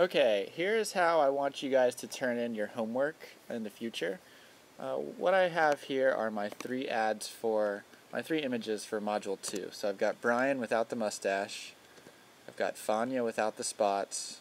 Okay, here's how I want you guys to turn in your homework in the future. Uh, what I have here are my three ads for, my three images for Module 2. So I've got Brian without the mustache, I've got Fanya without the spots,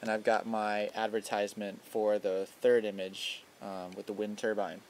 and I've got my advertisement for the third image um, with the wind turbine.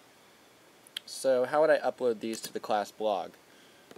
So how would I upload these to the class blog?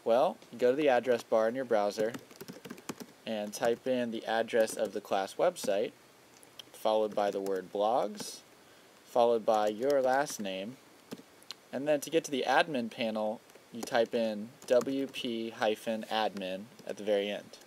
Well, go to the address bar in your browser, and type in the address of the class website, followed by the word blogs, followed by your last name, and then to get to the admin panel, you type in wp-admin at the very end.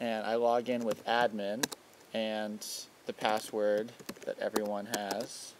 And I log in with admin and the password that everyone has.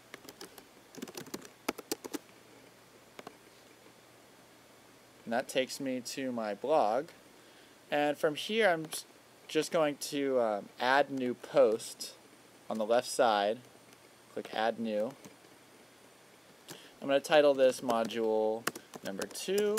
And that takes me to my blog. And from here, I'm just going to um, add new post on the left side. Click add new. I'm going to title this module number two,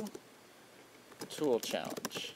tool challenge.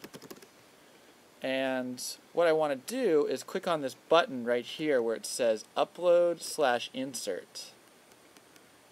And what I want to do is click on this button right here where it says upload slash insert.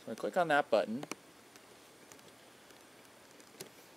So to click on that button.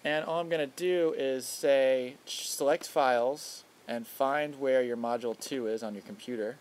And all I'm going to do is say select files and find where your module 2 is on your computer.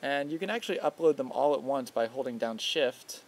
And you can actually upload them all at once by holding down shift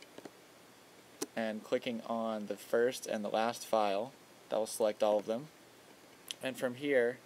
and clicking on the first and the last file. That will select all of them. And from here,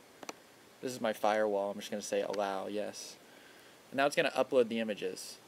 this is my firewall. I'm just going to say allow, yes. And now it's going to upload the images.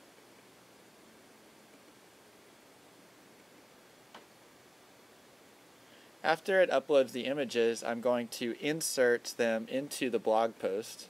After it uploads the images, I'm going to insert them into the blog post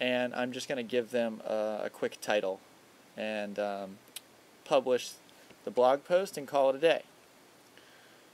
and I'm just going to give them a, a quick title and um, publish the blog post and call it a day.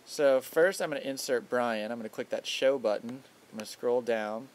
So first I'm going to insert Brian. I'm going to click that show button. I'm going to scroll down.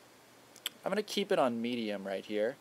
I'm going to keep it on medium right here.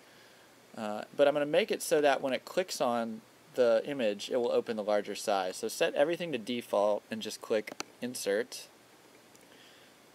Uh, but I'm going to make it so that when it clicks on the image, it will open the larger size. So set everything to default and just click insert.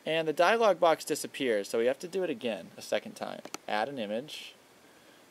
And the dialog box disappears, so we have to do it again a second time. Add an image.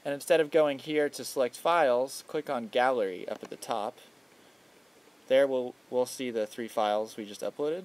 And instead of going here to select files, click on gallery up at the top. There we'll, we'll see the three files we just uploaded.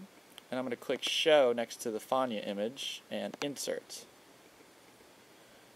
And I'm going to click show next to the Fanya image and insert.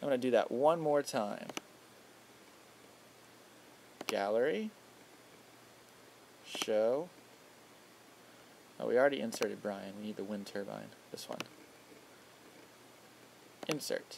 I'm going to do that one more time. Gallery, show, Oh, we already inserted Brian. We need the wind turbine. This one. Insert.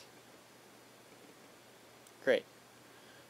Great.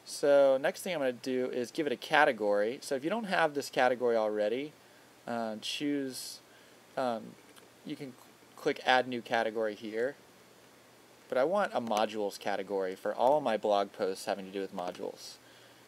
So next thing I'm going to do is give it a category. So if you don't have this category already, uh, choose, um, you can click add new category here. But I want a modules category for all my blog posts having to do with modules.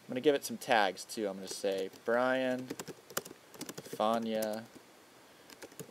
I'm going to give it some tags too. I'm going to say Brian, Fanya,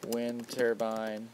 wind turbine,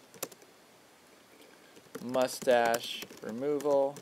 mustache removal,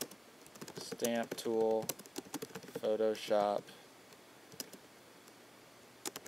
stamp tool, Photoshop,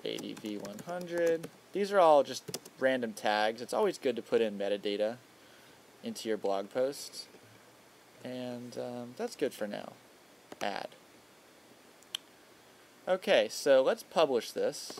ADV 100. These are all just random tags. It's always good to put in metadata into your blog posts. And um, that's good for now. Add. Okay, so let's publish this.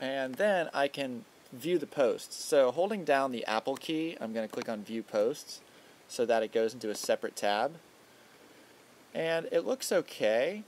And then I can view the posts. So holding down the Apple key, I'm going to click on View Posts so that it goes into a separate tab. And it looks okay.